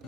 สว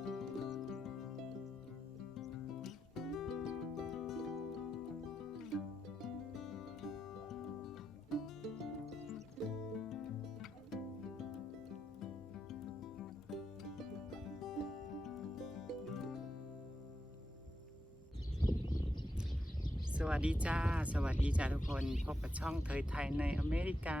ัสดีจ้า สวัสดีจ้าทุกคน พบกับช่องเทยไทยในอเมริกา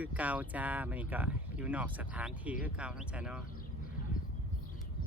คือเกาจ้ามันก็อยู่นอกสถานที่คือเกานะจ๊ะเนาะ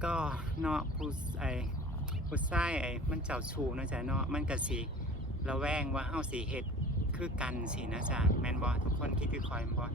ก็เนาะผู้ไอผู้ชายไอมันเจ้าชูนะจ๊ะเนาะมันก็สิระแวงว่าเฮาสิเฮ็ดคือกันสินะจ๊ะแมนบ่ทุกคนคิดคือคอยแมนบ่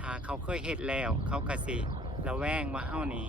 ถ้าเขาเคยเฮ็ดแล้ว เขาก็สิระแวงว่าเฮานี่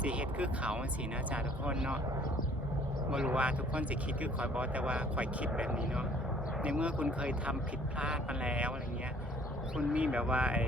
สิเฮ็ดคือเขาสินะจ๊ะทุกคนเนาะไม่รู้ว่าทุกคนจะคิดคือคอยบอแต่ว่าคอยคิดแบบนี้เนาะในเมื่อคุณเคยทำผิดพลาดมาแล้วอะไรเงี้ย คุณมีแบบว่าไอ้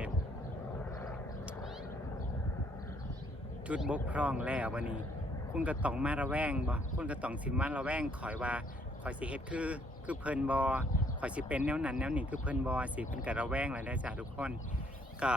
จุดบกพร่องแล้ววันนี้ คุณก็ต้องมาระแวงบ่คุณก็ต้องสิมาระแวงคอยว่าคอยสิเฮ็ดคือ คือเพิ่นบอคอยสิเป็นแนวนั้นแนวนี้คือเพิ่นบอสิเพิ่นก็ระแวงเลยได้จ้ะทุกคนก็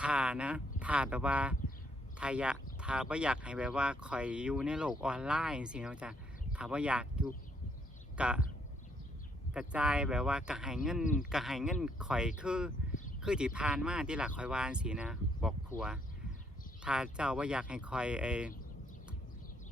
ท่านะท่าแบบว่าทายะถ้าว่าอยากให้แบบว่าคอยอยู่ในโลกออนไลน์สิเนาะจ้ะถ้าว่าอยากอยู่กะ กระจายแบบว่ากระหายเงินกระหายเงินคอยคือ คือที่ผ่านมาที่หลักคอยวานสินะบอกผัว ถ้าเจ้าว่าอยากให้คอยไอ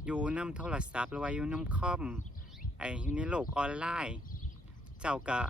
อยู่น้ำโทรศัพท์หรือว่าอยู่น้ำคอมไออยู่ในโลกออนไลน์ เจ้าก็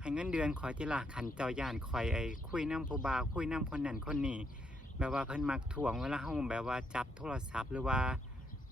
ให้เงินเดือนคอยที่หลักขันเจ้าย่านคอยไอคุยน้ำผู้บ่าวคุยน้ำคนนั้นคนนี้แบบว่าเพิ่นมักถ่วงเวลาเฮาแบบว่าจับโทรศัพท์หรือว่า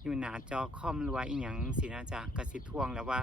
อยู่หน้าจอคอมหรือว่าอีหยังสินะจ๊ะก็สิถ่วงแล้วว่า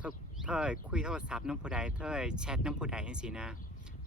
เธอเธอคุยโทรศัพท์น้ำผู้ใดเธอแชทน้ำผู้ใดจังซี่นะ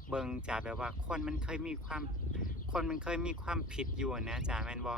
เบิ่งจ้ะแบบว่าคนมันเคยมีความ คนมันเคยมีความผิดอยู่นะจ๊ะแมนบ่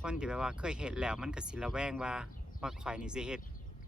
คนที่แบบว่าเคยเฮ็ดแล้วมันก็สิระแวงว่าว่าข่อยนี่สิเฮ็ด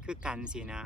คือกันสินะ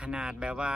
ขนาดแบบว่า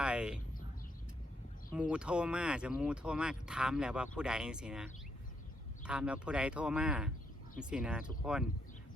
มูโทรมาจะมูโทรมาถามแล้วว่าผู้ใดสินะถามแล้วผู้ใดโทรมาสินะทุกคน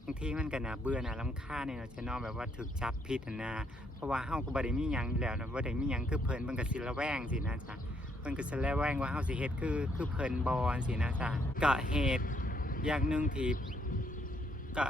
บางทีมันก็น่าเบื่อน่าลำค่าเนี่ยเนาะจะนอนแบบว่าถูกจับผิดนะนะเพราะว่าเฮาก็บ่ได้มีหยังอยู่แล้วนะบ่ได้มีหยังคือเพิ่นเพิ่นก็สิระแวงสินะจ๊ะเพิ่นก็สิระแวงว่าเฮาสิเฮ็ดคือคือเพิ่นบ่สินะจ๊ะก็เหตุอย่างหนึงที่ก็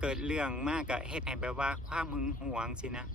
เกิดเรื่องมากก็เฮ็ดให้แบบว่าความหึงหวงสินะ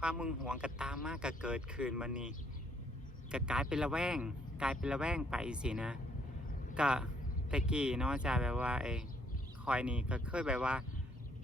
ความมึงหวงก็ตามมากก็เกิดขึ้นมานี้ก็กลายเป็นระแวง กลายเป็นระแวงไปสินะ ก็ตะกี้เนาะจะแบบว่าไอ้ค อยนี่ก็เคยแบบว่า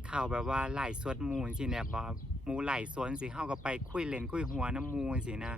เข้าแบบว่าไหลสวดมูสิเนี่ยบ่มูไหลสวนสิเฮาก็ไปคุยเล่นคุยหัวน้ำมูสินะ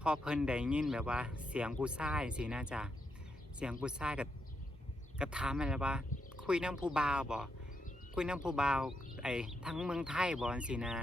พอเพิ่นได้ยินแบบว่า เสียงผู้ชายสินะจ้ะเสียงผู้ชายก็ก็ถามมันแล้วว่า คุยน้ำผู้บ่าวบ่คุยน้ำผู้บ่าวไอ้ทั้งเมืองไทยบ่สินะ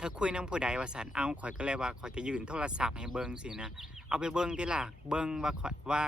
ถ้าคุยน้ำผู้ใดว่าสันเอาข่อยก็เลยว่าข่อยจะยืนโทรศัพท์ให้เบิ้งสินะเอาไปเบิ้งที่ล่ะเบิ้งว่าข่อยว่า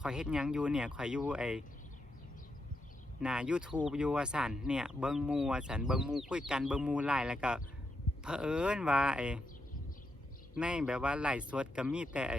ข่อยเฮ็ดยังอยู่เนี่ยข่อยอยู่ไอ หน้า YouTube อยู่ว่าสันเนี่ยเบิงมูว่าสันเบิงมูคุยกันเบิงมูไล่แล้วก็เผอิญว่าไอในแบบว่าไล่สดก็มีแต่ไอ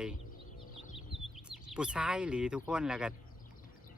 ผู้ชายหลีทุกคนแล้วก็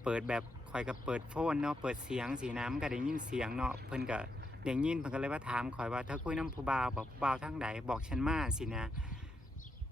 เปิดแบบข่อยก็เปิดโฟนเนาะเปิดเสียงสีน้ำก็ได้ยินเสียงเนาะเพิ่นก็เด็กยินเพิ่นก็เลยว่าถามข่อยว่าถ้าคุยน้ำผู้บ่าวบอกผู้บ่าวทั้งใดบอกฉันมาสินะ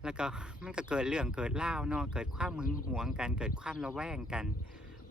แล้วก็มันก็เกิดเรื่องเกิดเล่าเนาะเกิดความหึงหวงกันเกิดความระแวงกัน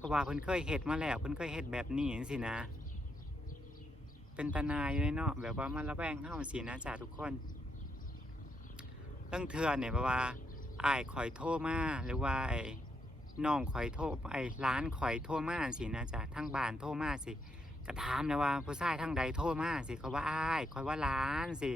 ราะว่าเพิ่นเคยเฮ็ดมาแล้วเพิ่นเคยเฮ็ดแบบนี้เห็นสินะ เป็นตานายเลยเนาะแบบว่ามันระแวงเฮาสินะจ้าทุกคนเรื่องเทือนเนี่ยเพราะว่าไอ้ายข่อยโทรมาหรือว่าไอ้น้องข่อยโทรไอ้ร้านข่อยโทรมาสินะจ้าทั้งบ้านโทรมาสิก็ถามนะว่าผู้ชายทั้งใดโทรมาสิเขาว่าไอ้ายคอยว่าล้านสิ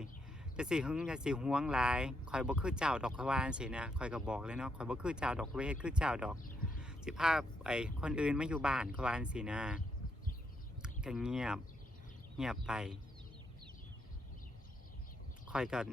จะสิหึงจะสิห่วงหลายคอยบ่คือเจ้าดอกควาจั่งสินะคอยก็บอกเลยเนาะคอยบ่คือเจ้าดอกเวทคือเจ้าดอก สิภาพไอ้คนอื่นไมาอยู่บ้านเขวาจั่งสินะก็เงียบ เงียบไปคอยกัน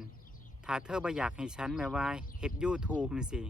ถ้าเธอบ่อยากให้ฉันแบบว่าเฮ็ดยูทูบสิ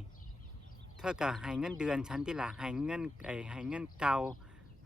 เธอก็ให้เงินเดือนฉันที่ละให้เงินไอ้ให้เงินเก่า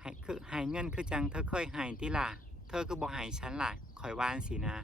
ให้คือให้เงินคือจังเธอเคยให้ที่ล่ะเธอคือบอกให้ฉันล่ะคอยวานสินะ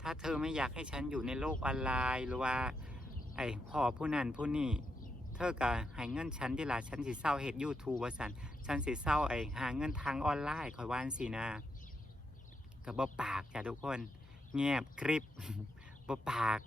ถ้าเธอไม่อยากให้ฉันอยู่ในโลกออนไลน์หรือว่า ไอ้พ่อผู้นั้นผู้นี้ เธอก็ให้เงินฉันที่ละฉันสิเศร้าเฮ็ดยูทูบว่าสันฉันสิเศร้าไอ้หาเงินทางออนไลน์คอยวานสินะก็บ่ปากจ้ะทุกคน เงียบกริบบ่ปาก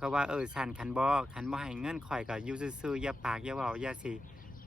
ก็ว่าเออสั่นคันบ่คันบ่ให้เงินข่อยก็อยู่ซื่อๆอย่าปากอย่าเว้าอย่าสิ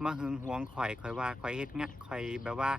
มาหึงหวงข่อยข่อยว่าข่อยเฮ็ดงานข่อยแบบว่า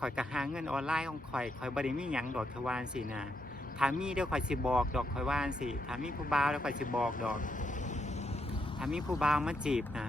ข่อยก็หาเงินออนไลน์ของข่อยข่อยบ่ได้มีหยังดอกทวาจั่งสินะถามีเดี๋ยวข่อยสิบอกดอกข่อยว่าจั่งสิถามีผู้บ่าวแล้วข่อยสิบอกดอกามีผู้บ่าวมาจีบนะ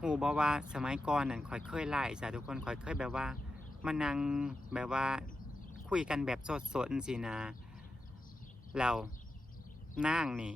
ฮู้บ่ว่าสมัยก่อนนั่นข่อยเคยไล่จ้ะทุกคนข่อยเคยแบบว่ามานั่งแบบว่าคุยกันแบบสดๆจั่งสินะแล้วนางนี่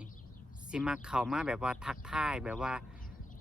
สิมาเข้ามาแบบว่าทักทายแบบว่า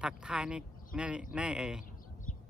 ทักทายในในในเอ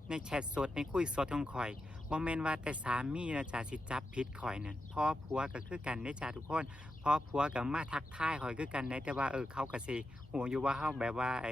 ในแชทสดในคุยสดของข่อย บ่แม่นว่าแต่สามีนะจ๊ะสิจับผิดข่อยนั่นพ่อผัวก็คือกันเด้จ้ะทุกคนพ่อผัวก็มาทักทายข่อยคือกันได้แต่ว่าเออเขาก็สิหูอยู่ว่าเฮาแบบว่าไอ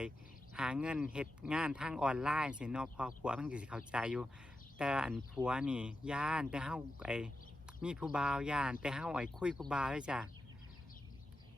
หาเงินเฮ็ดงานทางออนไลน์สิเนาะพ่อผัวมันก็สิเข้าใจอยู่ แต่อันผัวนี่ย่านแต่เฮาไอมีผู้บ่าวย่าน แต่เฮาไอคุยผู้บ่าวเลยจ้ะ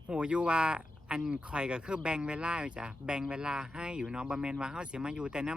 โหอยู่ว่าอันข่อยก็คือแบ่งเวลาจ้ะแบ่งเวลาให้อยู่เนาะบ่แม่นว่าเฮาสิมาอยู่แต่นํ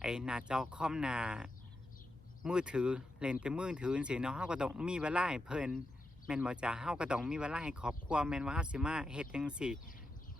ไอ้หน้าจอคอมหน้า มือถือเล่นแต่มือถือจังซี่เนาะเฮาก็ต้องมีเวลาให้เพิ่นแม่นบ่จ้ะเฮาก็ต้องมีเวลาให้ครอบครัวแม่นว่าเฮาสิมาเฮ็ดจังซี่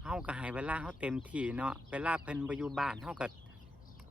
เฮาก็ให้เวลาเฮาเต็มที่เนาะเวลาเพิ่นบ่อยู่บ้านเฮาก็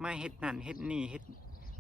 มาเฮ็ดนั่นเฮ็ดนี่เฮ็ด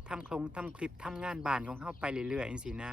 ทำโครงทำคลิปทำงานบ้านของเฮาไปเรื่อยๆจังซี่นะ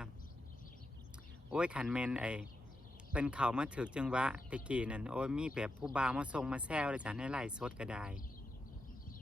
โอ้ยคันแม่นไอเป็นเขามาถึกจังหวะตะกี้นั่นโอ้ยมีแบบผู้บ่าวมาส่งมาแซวเลยจ้ะในไลฟ์สดก็ได้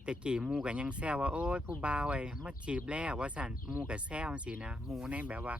แตะกี้หมูกันยังแซวว่าโอ้ยผู้บ่าวไอ้มาจีบแล้วว่าสันมูกับแซวสินะมูในแบบว่า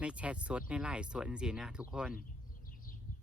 ในแชทสดในไลฟ์สดสินะทุกคน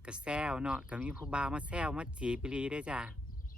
ก็แซวเนาะก็มีผู้บ่าวมาแซวมาจีบปรีได้จ้ะ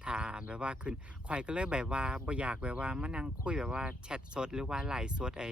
ถามแบบว่าขึ้นข่อยก็เลยแบบว่าบ่อยากแบบว่ามานั่งคุยแบบว่าแชทสดหรือว่าไลฟ์สดไอ้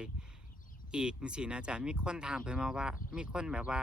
อีกสินะจ๊ะมีคนถามเพิ่นมาว่า มีคนแบบว่า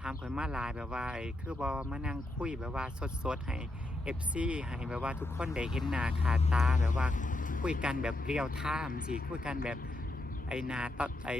ถามเพิ่นมาหลายแบบว่าไอ้คือบอมานั่งคุยแบบว่าสดๆให้ FC ให้แบบว่าทุกคนได้เห็นหน้าคาตาแบบว่าคุยกันแบบเรียลไทม์สิคุยกันแบบไอนาต่อไอ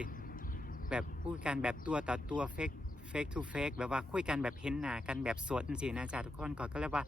แบบคุยกันแบบตัวต่อตัวเฟกเฟกทูเฟกแบบว่าคุยกันแบบเห็นหน้ากันแบบสดสินะจ๊ะทุกคนก่อนก็เลยว่า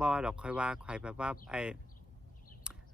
บอดอกคอยว่าคอยแบบว่าไอ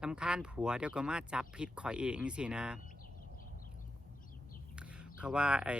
ลำคาญผัวเดี๋ยวก็มาจับผิดข่อยเองสินะ เขาว่าไอ้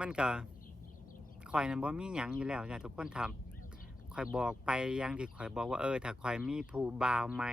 มันก็ คอยนั้นบ่มีหยังอยู่แล้วจ้ะทุกคนถามคอยบอกไปยังที่คอยบอกว่าเออถ้าคอยมีผู้บ่าวใหม่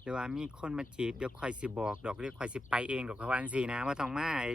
หรือว่ามีคนมาจีบเดี๋ยวคอยสิบอกดอกเดี๋ยวคอยสิไปเองดอกเขาวาจั่งสินะว่าต้องมาไอ้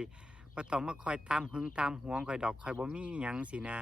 ว่าต้องมาคอยตามหึงตามหวงคอยดอกคอยบ่มีหยังสินะ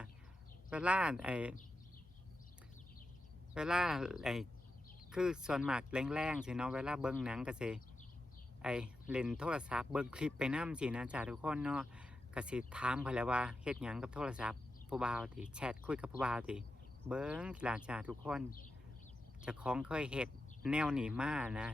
เวลาไอ้เวลาไอ้คือส่วนมากแรงๆสิเนาะเวลาเบิ่งหนังก็สิไอ้เล่นโทรศัพท์เบิ่งคลิปไปนำสินะจ้ะทุกคนเนาะก็สิถามเขาแล้วว่าเฮ็ดหยังกับโทรศัพท์ ผู้บ่าวติแชทคุยกับผู้บ่าวติเบิ้งกีฬาจ้าทุกคนจะของเคยเฮ็ดแนวหนีมานะ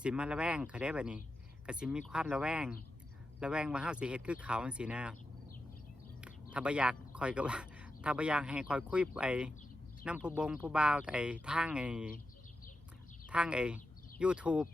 สิมาระแวงเขาได้แบบนี้ก็สิมีความระแวงระแวงว่าเฮาสิเฮ็ดคือเขาสินะถ้าบอยากคอยก็ว่าถ้าบอยากให้คอยคุยไอ้น้ำผู้บงผู้บ่าวไอ้ทางไอ้ทางไอ้ YouTube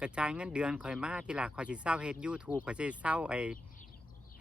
กระจายเงินเดือนคอยมาทีหลังคอยสิเศร้าเฮ็ด YouTube คอยสิเศร้าไอ้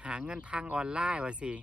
หาเงินทางออนไลน์ว่าสิ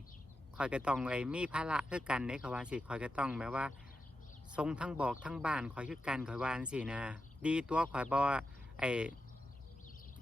คอยก็ต้องไอ้มีภาระคือกันเด้เขว่าสิคอยก็ต้องแบบว่าทรงทั้งบอกทั้งบ้านคอยคือกันคอยวาจั่งสินะ ดีตัวคอยบอกไอ้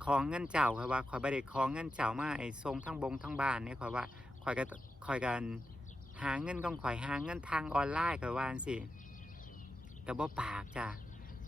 ของเงินเจ้าคอยว่าคอยบ่ได้ของเงินเจ้ามาไอ้ทรงทั้งบงทั้งบ้านเนี่ยคอยว่าคอยก็คอยกันหาเงินของคอยหาเงินทางออนไลน์คอยวาจั่งสิก็บ่ปากจ้ะ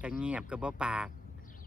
ก็เงียบก็บ่ปาก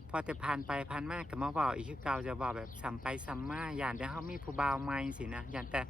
พอแต่ผ่านไปผ่านมากับมาเว้าอีกคือเก่าจะเว้าแบบซ้ำไปซ้ำมาอย่านแต่เฮามีผู้บ่าวใหม่สินะอย่านแต่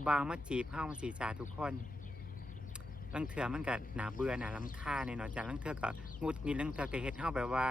ผู้บาวมาจีบเฮาสิจ้าทุกคนลังเทื่อมันก็น่าเบื่อหนารำคาญเนี่ยเนาะจ้าลังเทื่อก็งุดหงิดลังเทื่อก็เฮ็ดเฮาแบบว่า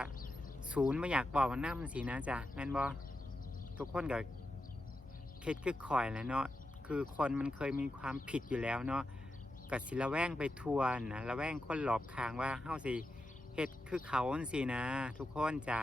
ศูนย์ไม่อยากบอกมันนำสินะจ้าแม่นบ่ทุกคนก็เฮ็ดคือข่อยแหละเนาะคือคนมันเคยมีความผิดอยู่แล้วเนาะก็สิระแวงไปทวนนะระแวงคนหลอบข้างว่าเฮาสิเฮ็ดคือเขาสินะ ทุกคนจ้า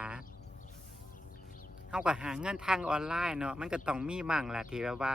เฮาก็หาเงินทางออนไลน์เนาะมันก็ต้องมีมั่งแหละที่แบบว่า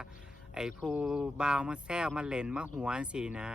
ไอ้ผู้บ่าวมาแซวมาเล่นมาหัวสินะ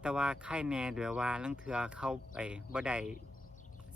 แต่ว่าใครแน่เดี๋ยวว่าลังเทือเขาไอ้บ่ได้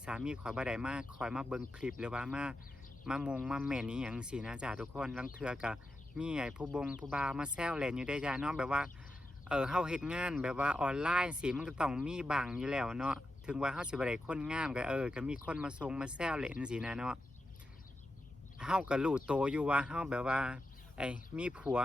สามีขอยบ่ได้มาคอยมาเบิ่งคลิปหรือว่ามา มามงมาแม่นอีหยังสินะจ้าทุกคนลังเทือก็มีไอ้ผู้บงผู้บ่าวมาแซวเล่นอยู่ได้จ้าเนาะแบบว่าเออเฮาเฮ็ดงานแบบว่าออนไลน์สิมันก็ต้องมีบังอยู่แล้วเนาะถึงว่าเฮาสิบ่ได้คนงามก็เออก็มีคนมาส่งมาแซวเล่นสินะเนาะเฮาก็รู้โตอยู่ว่าเฮาแบบว่า ไอ้มีผัว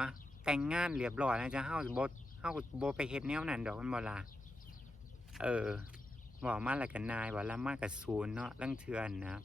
แต่งงานเรียบร้อยนะจ๊ะเฮาบ่เฮาโบไปเฮ็ดแนวนั้นดอกมันบ่ล่ะเออบอกมาแล้วกันนายว่าละมากกับศูนย์เนาะลังเทือนนะ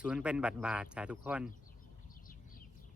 ศูนย์เป็นบัตรบาทจ้ะทุกคน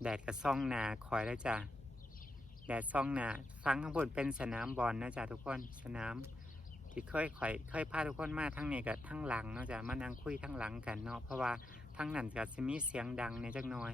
แดดกระซ่องนาคอยแล้วจ้ะแดดซ่องนาฟังข้างบนเป็นสนามบอลนะจ้ะทุกคนสนามที่เคยคอยเคยพาทุกคนมาทั้งนี้กับทั้งหลังเนาะจ้ะมานั่งคุยทั้งหลังกันเนาะเพราะว่าทั้งนั้นก็จะมีเสียงดังในจักน่อย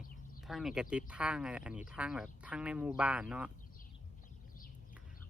ทั้งนี้ก็ติดทางอันนี้ทางแบบทางในหมู่บ้านเนาะ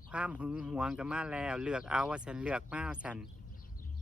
ความหึงหวงก็มาแล้ว เลือกเอาว่าฉันเลือกมาว่าฉัน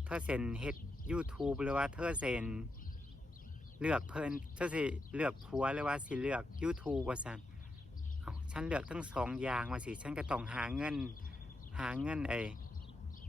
เธอเซนเฮ็ด YouTube หรือว่าเธอเซนเลือกเพิ่นเธอสิเลือกผัวหรือว่าสิเลือก YouTube ว่าฉันเอาฉันเลือกทั้งสองอย่างว่าสิฉันก็ต้องหาเงิน หาเงินไอ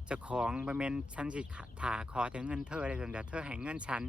จะของบะเมนฉันสิถาขอถึงเงินเธอเลยสันแต่เธอให้เงินฉัน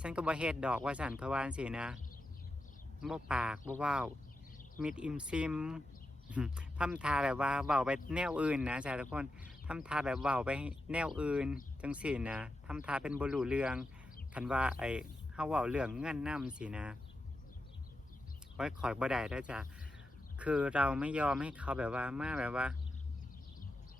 ฉันก็บ่เฮ็ดดอกว่าสันเพราะว่าสินะ บ่ปากบ่เว้ามิดอิมซิมทำทาแบบว่าเว้าไปแนวอื่นนะจ้าทุกคนทำทาแบบเว้าไปแนวอื่นจังสินะทำทาเป็นบ่รู้เรืองคันว่าไอ้เฮาเว้าเรื่องเงินน้ำสินะคอยขอยบ่ได้เด้จ้ะคือเราไม่ยอมให้เขาแบบว่ามาแบบว่า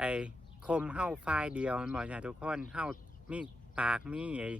ไอ้คมเฮ้าไฟเดียวมันบอกจ้ะทุกคนเฮ้ามีปากมีไอ้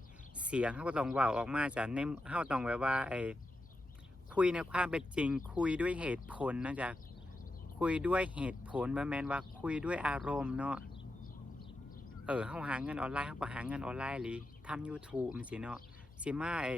เสียงเฮ้าก็ต้องเว่าออกมาจากในเฮ้าต้องแบบว่าไอ้ คุยในความเป็นจริง คุยด้วยเหตุผลนะจ๊ะคุยด้วยเหตุผลบ่แมนว่าคุยด้วยอารมณ์เนาะเออเฮาหาเงินออนไลน์เฮาก็หาเงินออนไลน์หรือทำ YouTube มันสิเนาะสิมาไอ้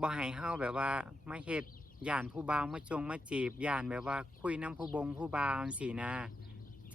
บ่ให้เฮาแบบว่าไมาเฮ็ดย่านผู้บ่าวมาจงมาจีบย่านแบบว่าคุยนํผู้บงผู้บ่าวจังซี่นะ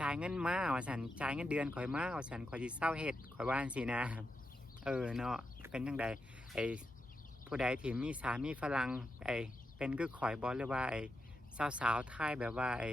จ่ายเงินมาว่าสันจ่ายเงินเดือนข่อยมาว่าสันข่อยสิเศร้าเฮ็ดข่อยว่าจั่งสินะ เออเนาะเป็นจังใดไอ้ผู้ใดที่มีสามีฝรั่งไอ้ เป็นคือข่อยบ่หรือว่าไอ้สาวๆไทยแบบว่าไอ้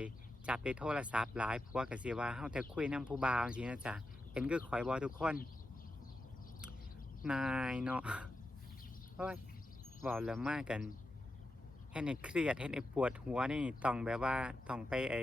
จับในโทรศัพท์หลายผัวก็สิว่าเฮาแต่คุยนํผู้บ่าวจังซี่นะจ๊ะเป็นคือข่อยบ่ทุกคน นายเนาะโอ้ยบอกแล้วมากกันเฮ็ดให้เครียดเฮ็ดให้ปวดหัวนี่ต้องแบบว่าต้องไปไอ้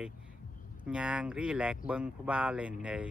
ยางรีแลกซ์เบิงผู้บ่าวเล่นเลย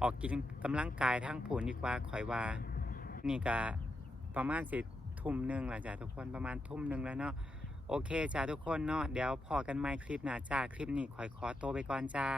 ออกกินกำลังกายทั้งผุนดีกว่าข่อยว่า นี่ก็ประมาณสิทุ่มหนึ่งแหละจ้ะทุกคนประมาณทุ่มหนึ่งแล้วเนาะ โอเคจ้าทุกคนเนาะเดี๋ยวพอกันใหม่คลิปหน้าจ้าคลิปนี้ขอยขอตัวไปก่อนจ้า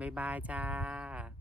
บ๊ายบายจ้า